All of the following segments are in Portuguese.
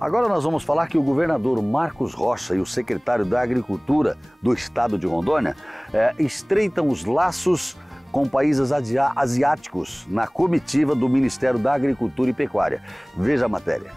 Agora nós vamos falar que o governador Marcos Rocha e o secretário da Agricultura do estado de Rondônia é, estreitam os laços com países asiáticos na comitiva do Ministério da Agricultura e Pecuária. Veja a matéria.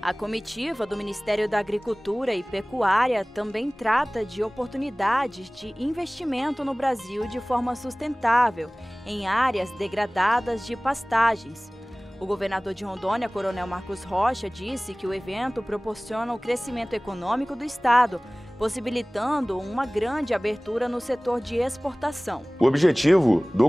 A comitiva do Ministério da Agricultura e Pecuária também trata de oportunidades de investimento no Brasil de forma sustentável em áreas degradadas de pastagens. O governador de Rondônia, Coronel Marcos Rocha, disse que o evento proporciona o crescimento econômico do Estado, possibilitando uma grande abertura no setor de exportação. O objetivo do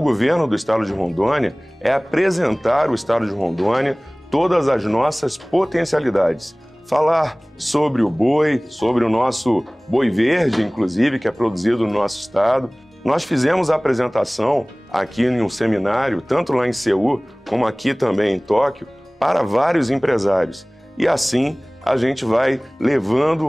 governo do Estado de Rondônia é apresentar o Estado de Rondônia todas as nossas potencialidades. Falar sobre o boi, sobre o nosso boi verde, inclusive, que é produzido no nosso estado. Nós fizemos a apresentação aqui em um seminário, tanto lá em Seul como aqui também em Tóquio, para vários empresários. E assim a gente vai levando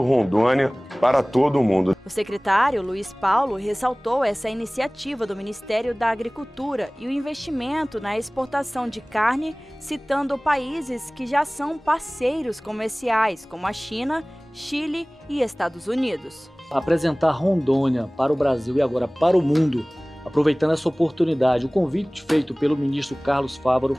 Rondônia para todo o mundo. O secretário Luiz Paulo ressaltou essa iniciativa do Ministério da Agricultura e o investimento na exportação de carne, citando países que já são parceiros comerciais, como a China, Chile e Estados Unidos. Apresentar Rondônia para o Brasil e agora para o mundo Aproveitando essa oportunidade, o convite feito pelo ministro Carlos Fávaro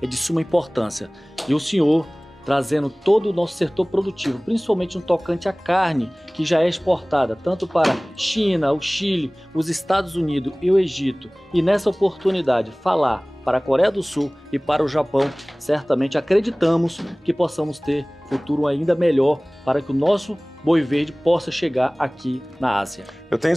é de suma importância. E o senhor trazendo todo o nosso setor produtivo, principalmente no tocante à carne, que já é exportada tanto para China, o Chile, os Estados Unidos e o Egito. E nessa oportunidade, falar para a Coreia do Sul e para o Japão, certamente acreditamos que possamos ter futuro ainda melhor para que o nosso boi verde possa chegar aqui na Ásia. Eu tenho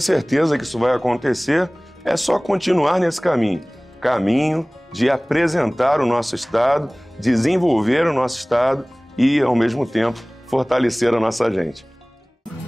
certeza que isso vai acontecer, é só continuar nesse caminho caminho de apresentar o nosso Estado, desenvolver o nosso Estado e, ao mesmo tempo, fortalecer a nossa gente.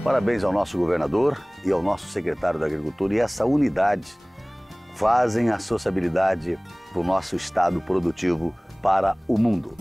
Parabéns ao nosso governador e ao nosso secretário da Agricultura e essa unidade fazem a sociabilidade do nosso Estado produtivo para o mundo.